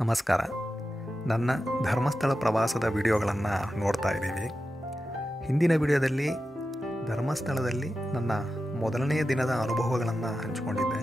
ನಮಸ್ಕಾರ. ನನ್ನ ಧರ್ಮಸ್ಥಳ ಪ್ರವಾಸದ ವಿಡಿಯೋಗಳನ್ನು ನೋಡ್ತಾ ಇದ್ದೀವಿ. ಹಿಂದಿನ ವಿಡಿಯೋದಲ್ಲಿ, ಧರ್ಮಸ್ಥಳದಲ್ಲಿ ನನ್ನ ಮೊದಲನೆಯ ದಿನದ ಅನುಭವಗಳನ್ನು ಹಂಚಿಕೊಂಡಿದ್ದೆ.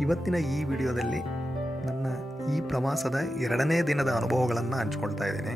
ಇವತ್ತಿನ ಈ ವಿಡಿಯೋದಲ್ಲಿ ನನ್ನ ಈ ಪ್ರವಾಸದ ಎರಡನೇ ದಿನದ ಅನುಭವಗಳನ್ನು ಹಂಚ್ಕೊಳ್ತಾ ಇದ್ದೀನಿ.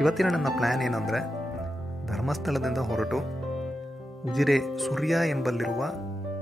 ಇವತ್ತಿನ ನನ್ನ ಪ್ಲ್ಯಾನ್ ಏನಂದರೆ, ಧರ್ಮಸ್ಥಳದಿಂದ ಹೊರಟು ಉಜಿರೆ ಸೂರ್ಯ ಎಂಬಲ್ಲಿರುವ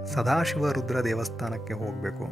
ಸದಾಶಿವ ರುದ್ರ ದೇವಸ್ಥಾನಕ್ಕೆ ಹೋಗಬೇಕು.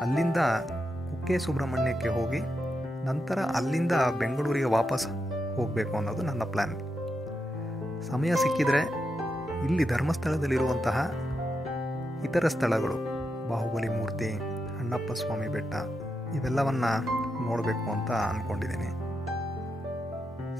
ಅಲ್ಲಿಂದ ಕುಕ್ಕೆ ಸುಬ್ರಹ್ಮಣ್ಯಕ್ಕೆ ಹೋಗಿ ನಂತರ ಅಲ್ಲಿಂದ ಬೆಂಗಳೂರಿಗೆ ವಾಪಸ್ ಹೋಗಬೇಕು ಅನ್ನೋದು ನನ್ನ ಪ್ಲ್ಯಾನ್ ಸಮಯ ಸಿಕ್ಕಿದರೆ ಇಲ್ಲಿ ಧರ್ಮಸ್ಥಳದಲ್ಲಿರುವಂತಹ ಇತರ ಸ್ಥಳಗಳು, ಬಾಹುಬಲಿ ಮೂರ್ತಿ, ಅಣ್ಣಪ್ಪ ಸ್ವಾಮಿ ಬೆಟ್ಟ, ಇವೆಲ್ಲವನ್ನು ನೋಡಬೇಕು ಅಂತ ಅಂದ್ಕೊಂಡಿದ್ದೀನಿ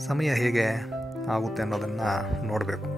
ಸಮಯ ಹೇಗೆ ಆಗುತ್ತೆ ಅನ್ನೋದನ್ನು ನೋಡಬೇಕು.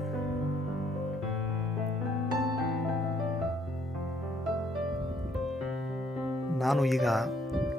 ನಾನು ಈಗ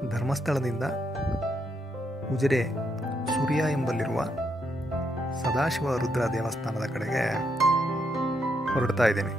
ಧರ್ಮಸ್ಥಳದಿಂದ ಉಜಿರೆ ಸೂರ್ಯ ಎಂಬಲ್ಲಿರುವ ಸದಾಶಿವ ರುದ್ರ ದೇವಸ್ಥಾನದ ಕಡೆಗೆ ಹೊರಡ್ತಾ ಇದ್ದೀನಿ.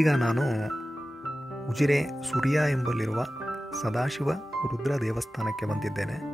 ಈಗ ನಾನು ಉಜಿರೆ ಸೂರ್ಯ ಎಂಬಲ್ಲಿರುವ ಸದಾಶಿವ ರುದ್ರ ದೇವಸ್ಥಾನಕ್ಕೆ ಬಂದಿದ್ದೇನೆ.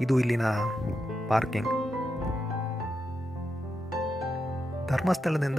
ಇದು ಇಲ್ಲಿನ ಪಾರ್ಕಿಂಗ್. ಧರ್ಮಸ್ಥಳದಿಂದ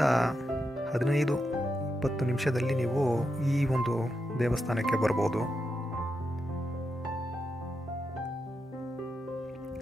ಹದಿನೈದು ಇಪ್ಪತ್ತು ನಿಮಿಷದಲ್ಲಿ ನೀವು ಈ ಒಂದು ದೇವಸ್ಥಾನಕ್ಕೆ ಬರ್ಬೋದು.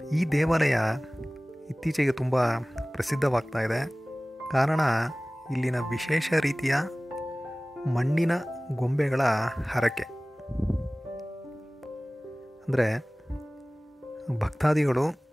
ಈ ದೇವಾಲಯ ಇತ್ತೀಚೆಗೆ ತುಂಬ ಪ್ರಸಿದ್ಧವಾಗ್ತಾ ಇದೆ. ಕಾರಣ ಇಲ್ಲಿನ ವಿಶೇಷ ರೀತಿಯ ಮಣ್ಣಿನ ಗೊಂಬೆಗಳ ಹರಕೆ. ಅಂದರೆ ಭಕ್ತಾದಿಗಳು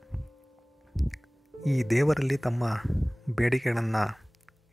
ಈ ದೇವರಲ್ಲಿ ತಮ್ಮ ಬೇಡಿಕೆಗಳನ್ನು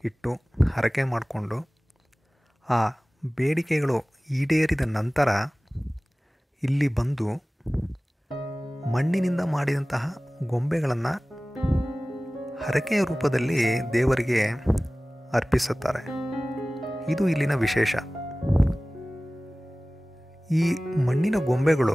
ಇಟ್ಟು ಹರಕೆ ಮಾಡಿಕೊಂಡು ಆ ಬೇಡಿಕೆಗಳು ಈಡೇರಿದ ನಂತರ ಇಲ್ಲಿ ಬಂದು ಮಣ್ಣಿನಿಂದ ಮಾಡಿದಂತಹ ಗೊಂಬೆಗಳನ್ನು ಹರಕೆಯ ರೂಪದಲ್ಲಿ ದೇವರಿಗೆ ಅರ್ಪಿಸುತ್ತಾರೆ. ಇದು ಇಲ್ಲಿನ ವಿಶೇಷ. ಈ ಮಣ್ಣಿನ ಗೊಂಬೆಗಳು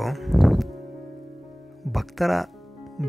ಭಕ್ತರ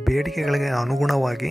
ಬೇಡಿಕೆಗಳಿಗೆ ಅನುಗುಣವಾಗಿ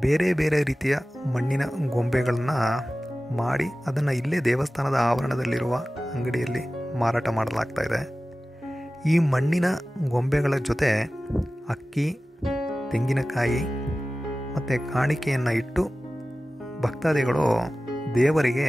ಬೇರೆ ಬೇರೆ ರೀತಿಯ ಮಣ್ಣಿನ ಗೊಂಬೆಗಳನ್ನು ಮಾಡಿ ಅದನ್ನು ಇಲ್ಲೇ ದೇವಸ್ಥಾನದ ಆವರಣದಲ್ಲಿರುವ ಅಂಗಡಿಯಲ್ಲಿ ಮಾರಾಟ ಮಾಡಲಾಗ್ತಾ ಇದೆ. ಈ ಮಣ್ಣಿನ ಗೊಂಬೆಗಳ ಜೊತೆ ಅಕ್ಕಿ, ತೆಂಗಿನಕಾಯಿ ಮತ್ತು ಕಾಣಿಕೆಯನ್ನು ಇಟ್ಟು ಭಕ್ತಾದಿಗಳು ದೇವರಿಗೆ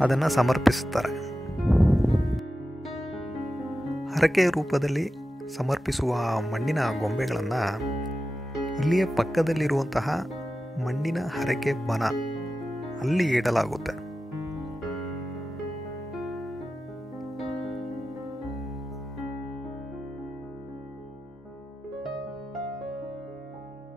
ಅದನ್ನು ಸಮರ್ಪಿಸುತ್ತಾರೆ. ಹರಕೆ ರೂಪದಲ್ಲಿ ಸಮರ್ಪಿಸುವ ಮಣ್ಣಿನ ಗೊಂಬೆಗಳನ್ನು ಇಲ್ಲಿಯ ಪಕ್ಕದಲ್ಲಿರುವಂತಹ ಮಣ್ಣಿನ ಹರಕೆ ಬನ ಅಲ್ಲಿ ಇಡಲಾಗುತ್ತೆ.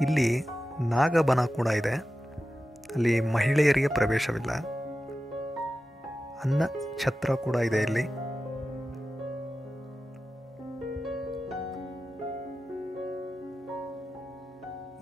ಇಲ್ಲಿ ನಾಗಬನ ಕೂಡ ಇದೆ. ಅಲ್ಲಿ ಮಹಿಳೆಯರಿಗೆ ಪ್ರವೇಶವಿಲ್ಲ. ಅನ್ನ ಛತ್ರ ಕೂಡ ಇದೆ ಇಲ್ಲಿ.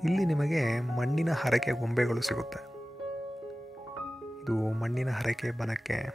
ಇಲ್ಲಿ ನಿಮಗೆ ಮಣ್ಣಿನ ಹರಕೆ ಗೊಂಬೆಗಳು ಸಿಗುತ್ತೆ. ಇದು ಮಣ್ಣಿನ ಹರಕೆ ಬನಕ್ಕೆ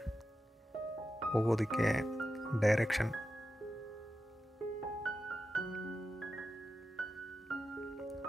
ಹೋಗೋದಕ್ಕೆ ಡೈರೆಕ್ಷನ್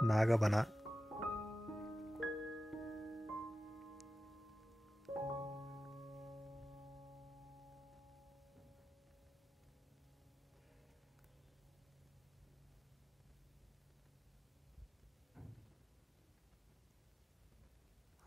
ನಾಗಬನ.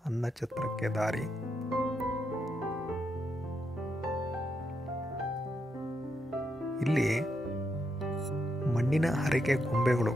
ಅನ್ನಚಿತ್ರಕ್ಕೆ ದಾರಿ. ಇಲ್ಲಿ ಮಣ್ಣಿನ ಹರಕೆ ಗೊಂಬೆಗಳು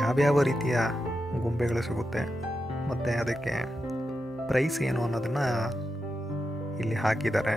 ಯಾವ್ಯಾವ ರೀತಿಯ ಗೊಂಬೆಗಳು ಸಿಗುತ್ತೆ? ಮತ್ತು ಅದಕ್ಕೆ ಪ್ರೈಸ್ ಏನು ಅನ್ನೋದನ್ನು ಇಲ್ಲಿ ಹಾಕಿದ್ದಾರೆ.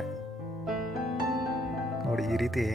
ನೋಡಿ, ಈ ರೀತಿ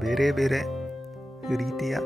ಬೇರೆ ಬೇರೆ ರೀತಿಯ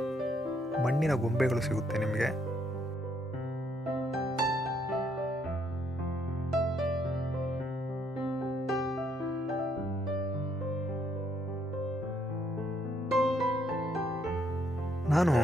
ಮಣ್ಣಿನ ಗೊಂಬೆಗಳು ಸಿಗುತ್ತೆ ನಿಮಗೆ. ನಾನು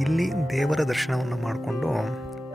ಇಲ್ಲಿ ದೇವರ ದರ್ಶನವನ್ನು ಮಾಡಿಕೊಂಡು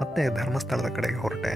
ಮತ್ತೆ ಧರ್ಮಸ್ಥಳದ ಕಡೆಗೆ ಹೊರಟೆ.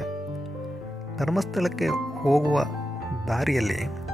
ಧರ್ಮಸ್ಥಳಕ್ಕೆ ಹೋಗುವ ದಾರಿಯಲ್ಲಿ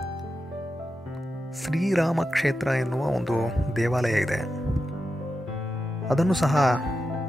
ಶ್ರೀರಾಮ ಕ್ಷೇತ್ರ ಎನ್ನುವ ಒಂದು ದೇವಾಲಯ ಇದೆ. ಅದನ್ನು ಸಹ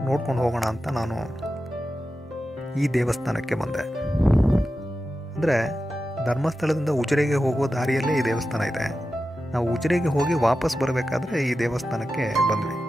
ನೋಡ್ಕೊಂಡು ಹೋಗೋಣ ಅಂತ ನಾನು ಈ ದೇವಸ್ಥಾನಕ್ಕೆ ಬಂದೆ. ಅಂದರೆ ಧರ್ಮಸ್ಥಳದಿಂದ ಉಜಿರೆಗೆ ಹೋಗುವ ದಾರಿಯಲ್ಲೇ ಈ ದೇವಸ್ಥಾನ ಇದೆ. ನಾವು ಉಜಿರೆಗೆ ಹೋಗಿ ವಾಪಸ್ ಬರಬೇಕಾದ್ರೆ ಈ ದೇವಸ್ಥಾನಕ್ಕೆ ಬಂದ್ವಿ.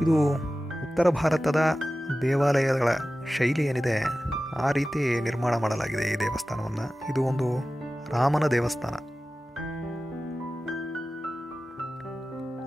ಇದು ಉತ್ತರ ಭಾರತದ ದೇವಾಲಯಗಳ ಶೈಲಿ ಏನಿದೆ, ಆ ರೀತಿ ನಿರ್ಮಾಣ ಮಾಡಲಾಗಿದೆ ಈ ದೇವಸ್ಥಾನವನ್ನು. ಇದು ಒಂದು ರಾಮನ ದೇವಸ್ಥಾನ.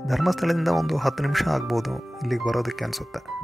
ಧರ್ಮಸ್ಥಳದಿಂದ ಒಂದು ಹತ್ತು ನಿಮಿಷ ಆಗ್ಬೋದು ಇಲ್ಲಿಗೆ ಬರೋದಕ್ಕೆ ಅನಿಸುತ್ತೆ.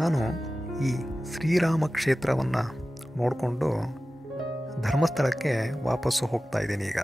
ನಾನು ಈ ಶ್ರೀರಾಮ ಕ್ಷೇತ್ರವನ್ನು ನೋಡಿಕೊಂಡು ಧರ್ಮಸ್ಥಳಕ್ಕೆ ವಾಪಸ್ಸು ಹೋಗ್ತಾ ಇದ್ದೀನಿ ಈಗ.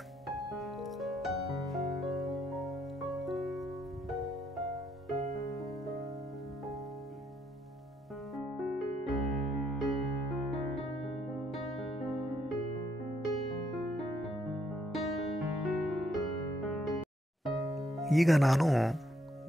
ಈಗ ನಾನು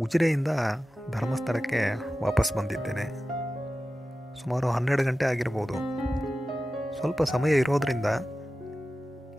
ಉಜಿರೆಯಿಂದ ಧರ್ಮಸ್ಥಳಕ್ಕೆ ವಾಪಸ್ ಬಂದಿದ್ದೇನೆ. ಸುಮಾರು ಹನ್ನೆರಡು ಗಂಟೆ ಆಗಿರ್ಬೋದು. ಸ್ವಲ್ಪ ಸಮಯ ಇರೋದರಿಂದ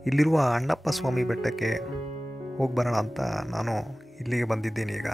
ಇಲ್ಲಿರುವ ಅಣ್ಣಪ್ಪ ಸ್ವಾಮಿ ಬೆಟ್ಟಕ್ಕೆ ಹೋಗಿ ಬರೋಣ ಅಂತ ನಾನು ಇಲ್ಲಿಗೆ ಬಂದಿದ್ದೀನಿ ಈಗ.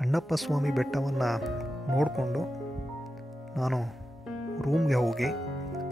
ಅಣ್ಣಪ್ಪ ಸ್ವಾಮಿ ಬೆಟ್ಟವನ್ನು ನೋಡಿಕೊಂಡು ನಾನು ರೂಮ್ಗೆ ಹೋಗಿ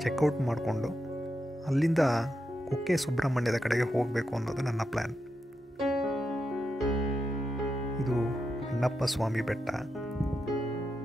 ಚೆಕ್ಔಟ್ ಮಾಡಿಕೊಂಡು ಅಲ್ಲಿಂದ ಕುಕ್ಕೆ ಸುಬ್ರಹ್ಮಣ್ಯದ ಕಡೆಗೆ ಹೋಗಬೇಕು ಅನ್ನೋದು ನನ್ನ ಪ್ಲ್ಯಾನ್ ಇದು ಅಣ್ಣಪ್ಪ ಸ್ವಾಮಿ ಬೆಟ್ಟ.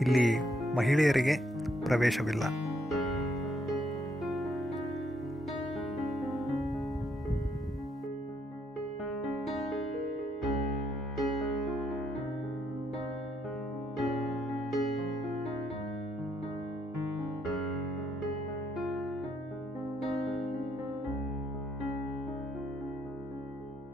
ಇಲ್ಲಿ ಮಹಿಳೆಯರಿಗೆ ಪ್ರವೇಶವಿಲ್ಲ.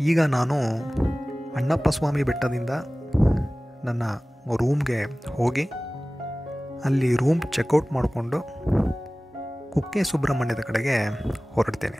ಈಗ ನಾನು ಅಣ್ಣಪ್ಪ ಸ್ವಾಮಿ ಬೆಟ್ಟದಿಂದ ನನ್ನ ರೂಮ್ಗೆ ಹೋಗಿ ಅಲ್ಲಿ ರೂಮ್ ಚೆಕ್ಔಟ್ ಮಾಡಿಕೊಂಡು ಕುಕ್ಕೆ ಸುಬ್ರಹ್ಮಣ್ಯದ ಕಡೆಗೆ ಹೊರಡ್ತೇನೆ.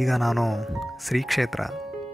ಈಗ ನಾನು ಶ್ರೀ ಕ್ಷೇತ್ರ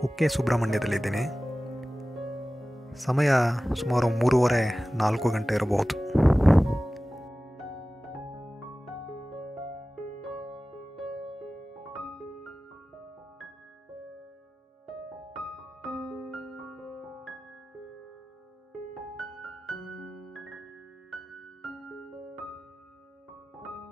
ಕುಕ್ಕೆ ಸುಬ್ರಹ್ಮಣ್ಯದಲ್ಲಿದ್ದೀನಿ. ಸಮಯ ಸುಮಾರು ಮೂರುವರೆ ನಾಲ್ಕು ಗಂಟೆ ಇರಬಹುದು.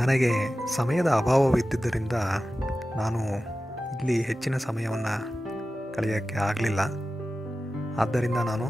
ನನಗೆ ಸಮಯದ ಅಭಾವವಿದ್ದುದರಿಂದ ನಾನು ಇಲ್ಲಿ ಹೆಚ್ಚಿನ ಸಮಯವನ್ನು ಕಳೆಯೋಕ್ಕೆ ಆಗಲಿಲ್ಲ. ಆದ್ದರಿಂದ ನಾನು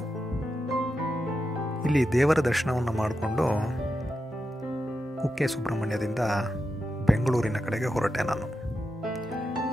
ಇಲ್ಲಿ ದೇವರ ದರ್ಶನವನ್ನು ಮಾಡಿಕೊಂಡು ಕುಕ್ಕೆ ಸುಬ್ರಹ್ಮಣ್ಯದಿಂದ ಬೆಂಗಳೂರಿನ ಕಡೆಗೆ ಹೊರಟೆ ನಾನು.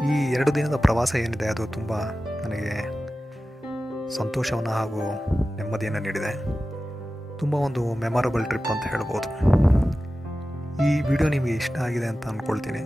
ಈ ಎರಡು ದಿನದ ಪ್ರವಾಸ ಏನಿದೆ ಅದು ತುಂಬ ನನಗೆ ಸಂತೋಷವನ್ನು ಹಾಗೂ ನೆಮ್ಮದಿಯನ್ನು ನೀಡಿದೆ. ತುಂಬ ಒಂದು ಮೆಮೊರಬಲ್ ಟ್ರಿಪ್ ಅಂತ ಹೇಳ್ಬೋದು. ಈ ವಿಡಿಯೋ ನಿಮಗೆ ಇಷ್ಟ ಆಗಿದೆ ಅಂತ ಅಂದ್ಕೊಳ್ತೀನಿ.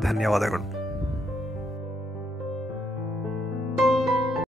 ಧನ್ಯವಾದಗಳು.